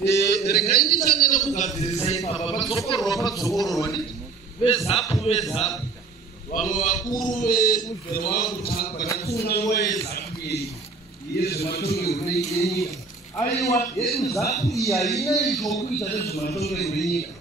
Eh, regai nditange nekugadzirisa ipapa padzokororwa padzokororwa ndi? Vezapu vezapu. Vamwe vakuru vemuzere wangu vakatuna nguva yezapu iyi. Yezvematongerwo enyika aiwa yedu zapu iyi hainaizvo kuita nezvematongerwo enyika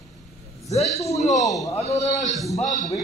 zetuyo anoreva zimbabwe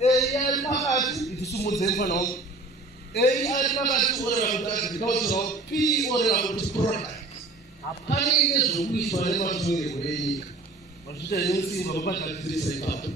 ei ari pakati itisumudze mufana wangu. Ei ari pakati oreva kuti agricultural p oreva kuti hapana. Ine zvokuitwa nematongerwo enyika mazvita nemusimba mapagadzirisa ipapo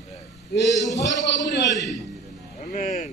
rufaro kwamuri varimi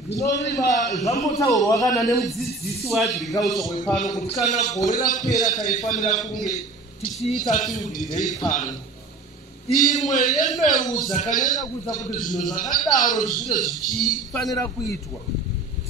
ndinorima zvambotaurwa kana nemudzidzisi weagriculture wepano kuti kana gore rapera taifanira kunge tichiita day pano imwe yembeu dzakanyanya kuita kuti zvinhu zvakadaro zvinge zvichifanira kuitwa.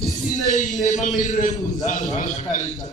Tisinei nemamiriro ekunze azvo azvakaita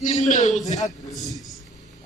imbeu dzeagrisis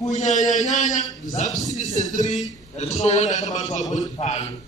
kunyanyanyanya zapsise 3 yatinoona kabatwa bodi pano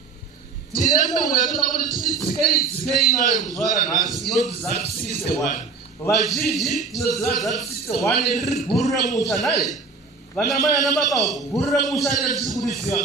tine mbeu yatoda kuti tidzikei dzikei nayo kuzuva ranhasi inonzi zapsise 1 vazhinji tinoziva zapsise 1 riri guru remusha nai vana mai ana baba guru remusha retiri kuriziva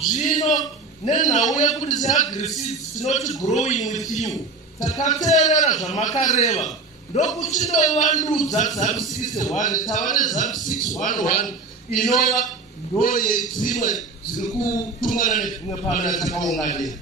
zvino nenhau yekuti seagriseeds tinoti growing with you takateerera zvamakareva ndokuchindovandudza zap 61 tava nezap 611 inova ndoyedzimwe dziri kutungana nedzimwe pano yatakaunganira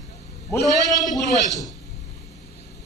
munoona muguri wacho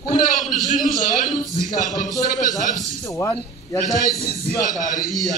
kureva kuti zvinhu zvavandudzika pamusoro pezap 61 yataitsiziva kare iya.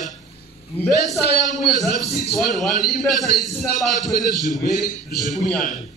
Mbesa yangu yezap 611 imbesa isingabatwe nezvirwere zvekunyanya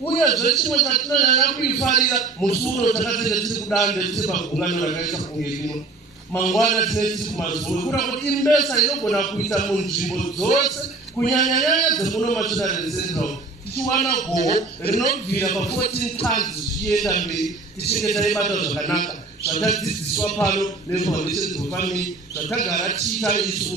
uyezve chimwe chatinonyanya kuifarira musi uno takatenge tiri kudande tiri pagungano rakaita kunge rino mangwana tine tiri kumazuva kuti imbesa inogona kuita munzvimbo dzose kunyanyanyanya dzemuno central tichiwana goho rinobvira pa14 tons zvichienda mberi tichinge taibata zvakanaka zvatadzidziswa pano nefoundation dzofamily zvatagara tiita isu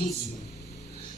mudzima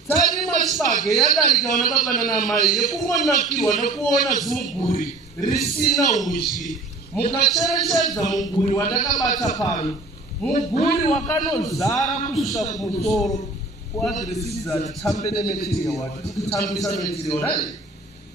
tarima chibage yadarikawa nababa nanamai yekungonakirwa nekuona zimuguri risina udyi mukacherechedza muguri wandakabata pano. Muguri wakanozara kusvika kumusoro. Kuagrisidza titambe nemeterial watiri kutambisa meterial rai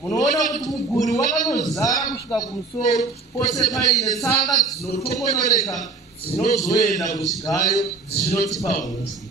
munoona kuti muguri wakanozara kusvika kumusoro pose paine tsanga dzinotomonoreka dzinozoenda kuchigayo dzinotipa hupfu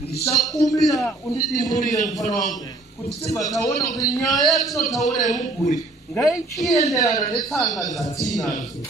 ndichakumbira undidimburire mufana wangu kuti tibva taona kuti nyaya tinotaura yemuguri ngaichienderana netsanga dzatiinadzo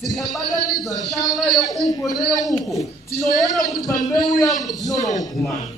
tikabatanidza shanga yeuko neyeuko tinoona kuti pambeu yangu dzinonogumana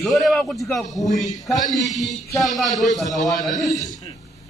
zvoreva kuti kaguri kadiki shanga ndo dzakawanda ndizi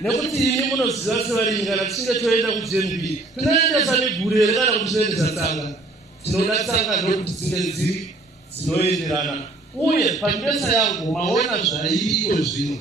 nekuti imi munoziva sevarimi kana tichinge toenda kujmb tinoendesa miguri here kana kuti tinoendesa tsanga? Tinoda tsanga ndokuti dzinge dziri dzinoenderana uye pambesa yangu maona zvairiyo zvino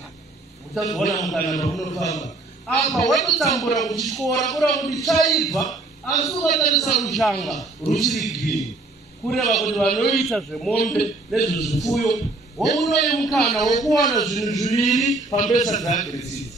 muchazoona mukana pamunofamba. Apa watotambura kuchikora kureva kuti chaibva asi ukatarisa rushanga ruchiri girini kureva kuti vanoita zvemombe nezvezvipfuyo wounoyi mukana wokuwana zvinhu zviviri pambesa dzeagresisi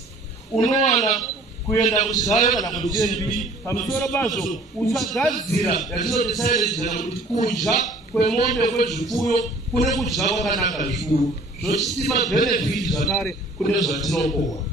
unowana kuenda kuchigayo kana kuchmb pamusoro pazvo uchagadzira yatinoti kana kuti kudya kwemombe kwezvipfuyo kune kudya kwakanaka zvikuru zvochitipa bhenefiti zvakare kune zvatinokohwa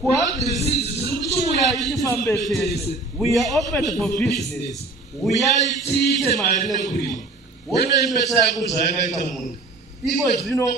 kuagrisidzi tiri kuti uyai tifambe tese. We are open for business. Uyai tiite mari nekurima. Wonei mbesa yako zvayakaita munhu. Iko zvino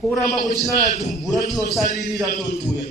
kuramba kuchinaya tumvura tunosaririra totuya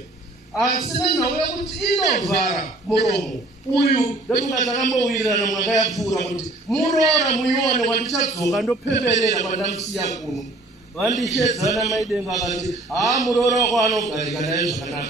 asi nenhau yekuti inovhara muromo. Uyu ndokunga takambowirirana mwanga yapfuura kuti muroora muione wandichadzoka ndopemberera kwandamusiya kuno. Vandishedzana maidenga akati haa muroora wako anogarika naye zvakanaka.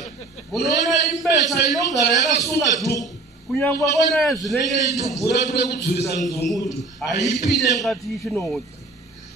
Munoona imbesa inogara yakasunga dhuku. Kunyangwa konaye zvinenge itumvura kude kudzurisa nzungutu haipinde mukati ichinoodza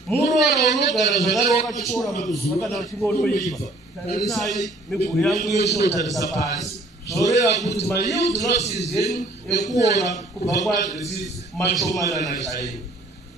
muroora unogara zvakare wakachikora mukuzuva kana uchinge unoipa tarisai miguri yangu yochinotarisa pasi. Zvoreva kuti mayield losses yedu ekuora kubva kuadresisi mashomanana chaivo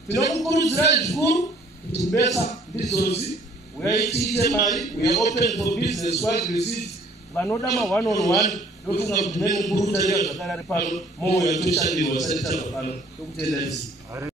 tinokukurudzirai zvikuru kuti mbesa ndidzozi uyaitiite mari weare open for business kuadresisi vanoda ma1 on 1 ndofunga kuti nemukurutarira zvakare ari pano moyo yatoshandirwa sati tabva pano tokutendai